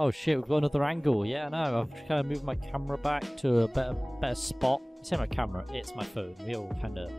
Oh shit, we've got another angle. Yeah, no, I've kind of moved my camera back to a better better spot. I say my camera, it's my phone. We all kind of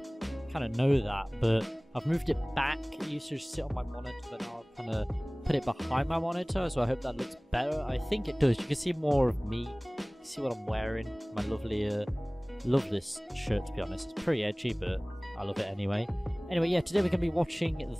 kind of know that, but I've moved it back. It used to sit on my monitor, but now I've kind of put it behind my monitor, so I hope that looks better. I think it does. You can see more of me. See what I'm wearing. My lovely, uh, love this shirt to be honest. It's pretty edgy, but I love it anyway. Anyway, yeah, today we're going to be watching the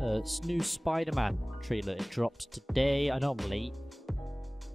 uh, new Spider-Man trailer. It dropped today. I know I'm late,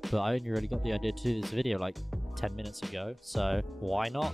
but I only really got the idea to do this video like 10 minutes ago, so why not?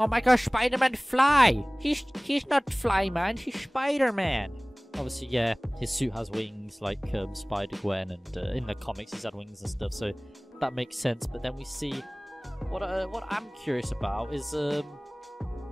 Oh my gosh, Spider-Man fly! He's he's not Flyman, he's Spider-Man! Obviously, yeah, his suit has wings like um, Spider-Gwen, and uh, in the comics he's had wings and stuff, so that makes sense. But then we see what uh, what I'm curious about is um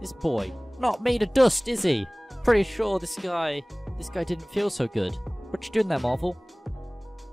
this boy not made of dust, is he? Pretty sure this guy this guy didn't feel so good. What you doing there, Marvel?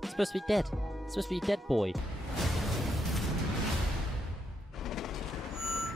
He's supposed to be dead. He's supposed to be a dead boy.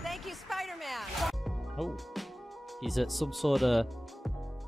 Thank you, Spider-Man. Oh, he's at some sort of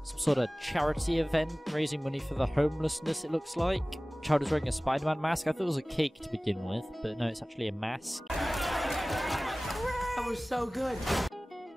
some sort of charity event raising money for the homelessness. It looks like. Child is wearing a Spider-Man mask. I thought it was a cake to begin with, but no, it's actually a mask. That was so good.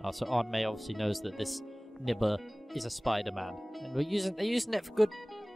Oh, so Aunt May obviously knows that this nibber is a Spider-Man, and we're using they're using it for good,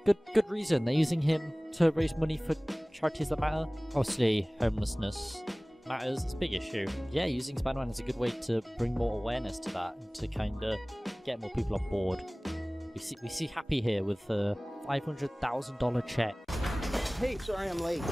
good, good reason. They're using him to raise money for charities that matter. Obviously, homelessness matters. It's a big issue. Yeah, using Spider-Man is a good way to bring more awareness to that and to kind of get more people on board. We see we see Happy here with a five hundred thousand dollar check. Hey, sorry I'm late.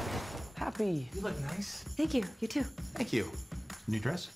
Happy. You look nice. Thank you. You too. Thank you. New dress?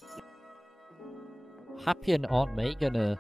Happy and Aunt May gonna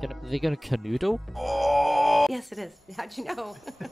gonna they gonna canoodle? Yes, it is. How'd you know?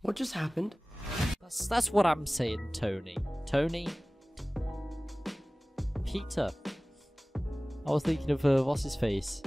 What just happened? That's that's what I'm saying, Tony. Tony. Peter. I was thinking of uh, what's his face,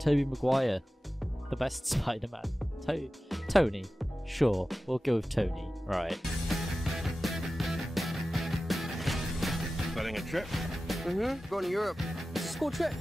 Tobey Maguire, the best Spider-Man. To- Tony. Sure, we'll go with Tony. Right. Planning a trip? Mm-hmm. Going to Europe. It's a school trip.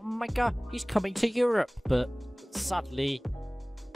Oh my god, he's coming to Europe, but sadly,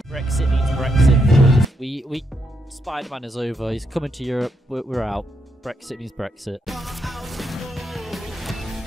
Brexit needs Brexit. We we Spider-Man is over. He's coming to Europe. We're, we're out. Brexit means Brexit. Did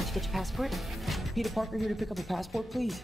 you get your passport? Peter Parker here to pick up a passport, please.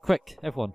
Quick, everyone,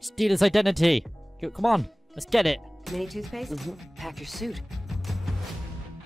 steal his identity. Come on, let's get it. Mini toothpaste? Mhm. Pack your suit.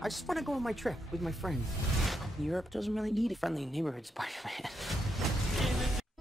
I just want to go on my trip with my friends. Europe doesn't really need a friendly neighborhood Spider-Man.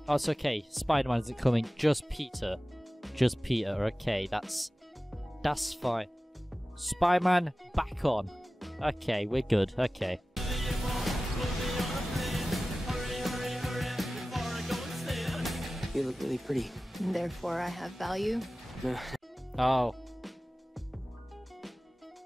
Oh, it's okay. Spider-Man isn't coming. Just Peter. Just Peter. Okay, that's that's fine. Spider-Man back on. Okay, we're good. Okay. you look really pretty. Therefore, I have value. Oh.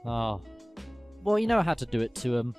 Oh. Well, you know how to do it to him.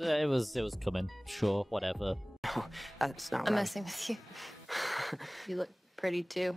Uh, It was it was coming. Sure, whatever. That's not I'm right. messing with you. you look pretty too.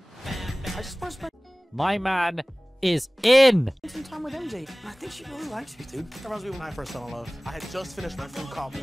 I just want to spend My man is in. some time with MJ. I think she really likes me, dude. That reminds me when I first fell in love. I had just finished my film copy.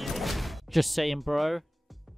Just saying, bro.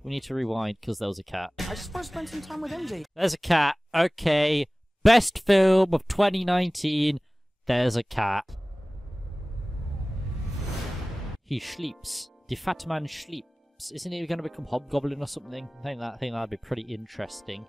We need to rewind because there was a cat. I just want to spend some time with MJ. There's a cat. Okay. Best film of 2019. There's a cat. He sleeps. The fat man sleeps. Isn't he going to become Hobgoblin or something? I think that I think that'd be pretty interesting.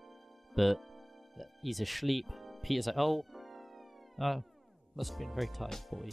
But uh, he's asleep. Peter's like, oh, oh, must have been very tired boy.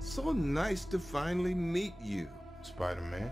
So nice to finally meet you, Spider-Man.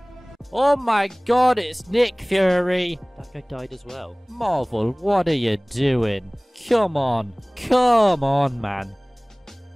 Oh my god, it's Nick Fury! That guy died as well. Marvel, what are you doing? Come on. Come on, man.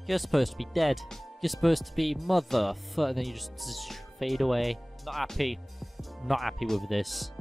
You're supposed to be dead. You're supposed to be mother. And then you just, just fade away. Not happy. Not happy with this.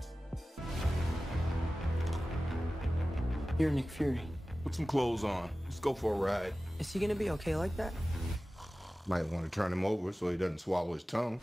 You're Nick Fury. Put some clothes on. Let's go for a ride. Is he gonna be okay like that? Might want to turn him over so he doesn't swallow his tongue.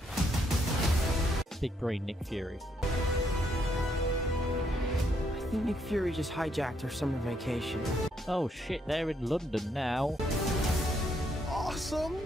Big brain Nick Fury. I think Nick Fury just hijacked our summer vacation. Oh shit, they're in London now. Awesome!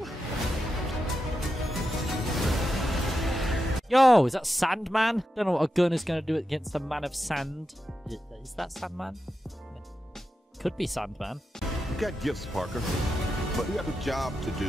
Yo, is that Sandman? Don't know what a gun is going to do against a man of sand. Is, is that Sandman? Could be Sandman. You got gifts, Parker, but you have a job to do.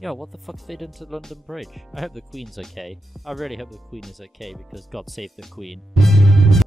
Yo, what the fuck have they done to London Bridge? I hope the Queen's okay. I really hope the Queen is okay because God save the Queen.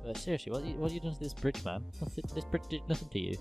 But seriously, what, you, what have you done to this bridge, man? Nothing, this bridge did nothing to you.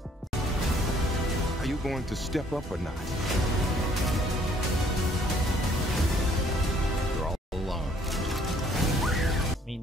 Are you going to step up or not?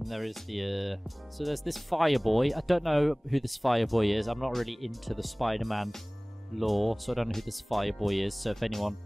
There is the, uh... So there's this Fireboy. I don't know who this Fireboy is. I'm not really into the Spider-Man lore, so I don't know who this Fireboy is. So if anyone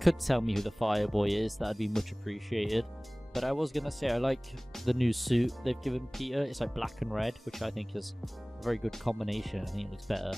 could tell me who the Fireboy is, that'd be much appreciated. But I was gonna say I like the new suit they've given Peter. It's like black and red, which I think is a very good combination. I think it looks better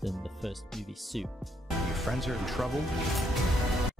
than the first movie suit. Your friends are in trouble?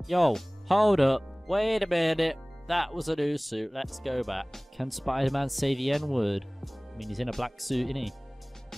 Yo, hold up. Wait a minute. That was a new suit. Let's go back. Can Spider-Man say the N-word? I mean, he's in a black suit, isn't he?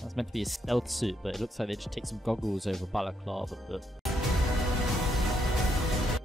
That's meant to be a stealth suit, but it looks like they just take some goggles over balaclava. But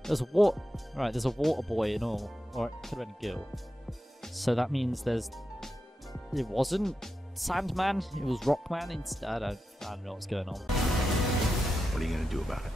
there's a water. Right, there's a water boy and all. Or it could have been a girl. So that means there's. It wasn't Sandman. It was Rockman instead. I don't, I don't know what's going on. What are you gonna do about it?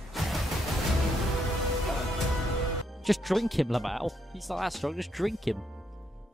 Just drink him, Lamau. He's not that strong. Just drink him.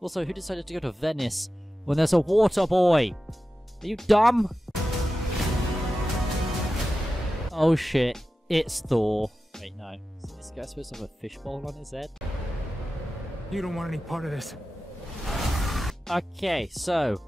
Also, who decided to go to Venice when there's a water boy? Are you dumb? Oh shit! It's Thor. Wait, no. Is this guy supposed to have a fishbowl on his head? You don't want any part of this. Okay, so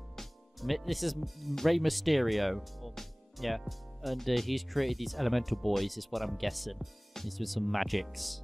this is Rey Mysterio. Or- yeah, and uh, he's created these elemental boys. Is what I'm guessing. He's doing some magics.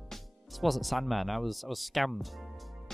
This wasn't Sandman. I was I was scammed.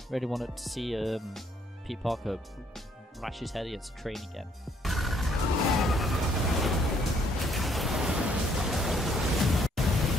Really wanted to see um, Pete Parker mash his head against a train again.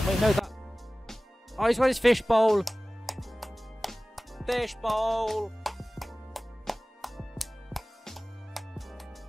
Wait, no, that. Oh, he's got his fishbowl. Fishbowl.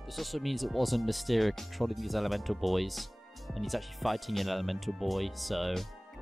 This also means it wasn't Mysterio controlling these elemental boys, and he's actually fighting an elemental boy. So,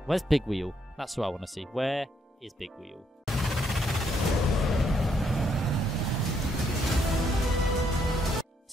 where's Big Wheel? That's who I want to see. Where is Big Wheel?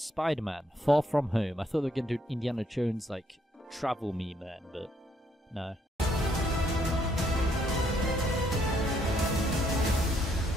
Spider-Man, Far From Home. I thought they were going to do Indiana Jones like travel me man, but no.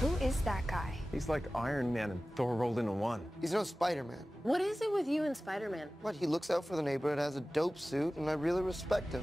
Who is that guy? He's like Iron Man and Thor rolled into one. He's no Spider-Man. What is it with you and Spider-Man? What, he looks out for the neighborhood, has a dope suit, and I really respect him.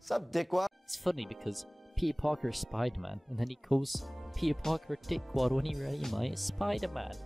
Sup, dickwad? It's funny because Peter Parker is Spider-Man, and then he calls Peter Parker a dickwad when he really might is Spider-Man.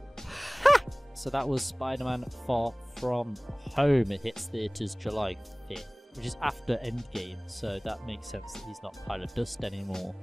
So that was Spider-Man Far From Home. It hits theaters July 5th, which is after Endgame, so that makes sense that he's not Pile of Dust anymore.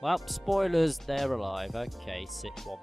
Well, spoilers, they're alive. Okay, sick one.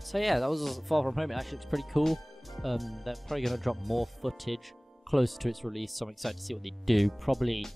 So yeah, that was Far From Home. It actually looks pretty cool. Um, they're probably going to drop more footage closer to its release, so I'm excited to see what they do. Probably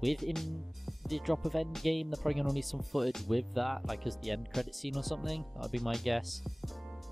within the drop of Endgame, they're probably going to release some footage with that, like as the end credit scene or something. That would be my guess.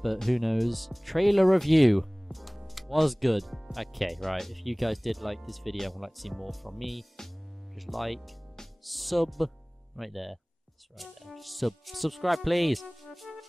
But who knows? Trailer review was good. Okay, right. If you guys did like this video and would like to see more from me, just like, sub, right there. That's right there. Just sub, subscribe, please.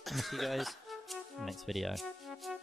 See you guys next video.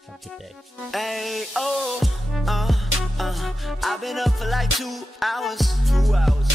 Have a good day. Hey, oh, uh, uh, I've been up for like two hours, two hours.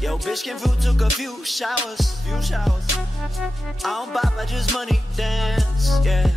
Yo, bitch came through, took a few showers, few showers. I don't buy my just money dance, yeah.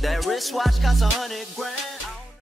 That wristwatch costs a hundred grand.